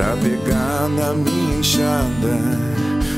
Pra na minha enxada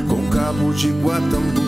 com cabo de guatambu,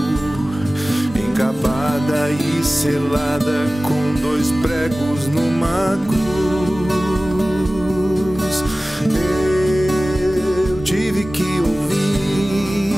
encabada e selada com dois pregos numa cruz. Eu tive que ouvir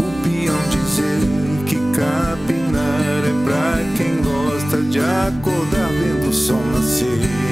o peão dizer que capinar é pra quem gosta de acordar vendo o sol nascer.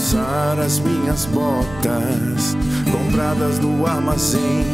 Calçar as minhas botas, compradas no armazém,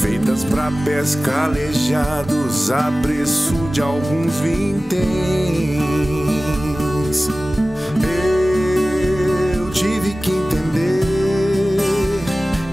feitas pra pesca aleijados a preço de alguns vinténs. Eu tive que entender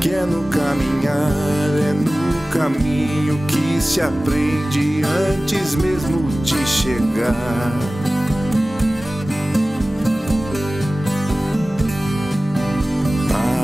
que é no caminhar, é no caminho que se aprende antes mesmo de chegar.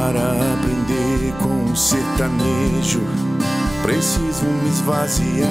Para aprender com o sertanejo, preciso me esvaziar.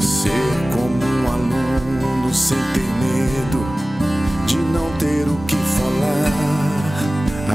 Ser como um aluno sem ter medo de não ter o que falar,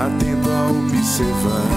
atento a observar.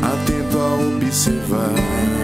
Atento a observar.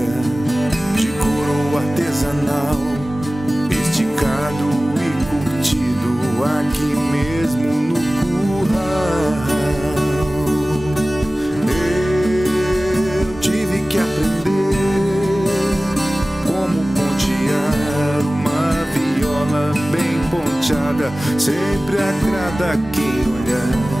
Sempre agrada quem olhar.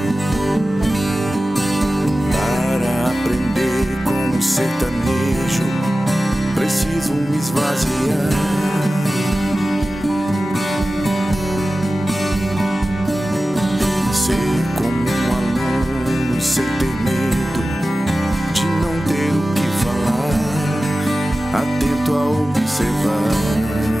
A observar.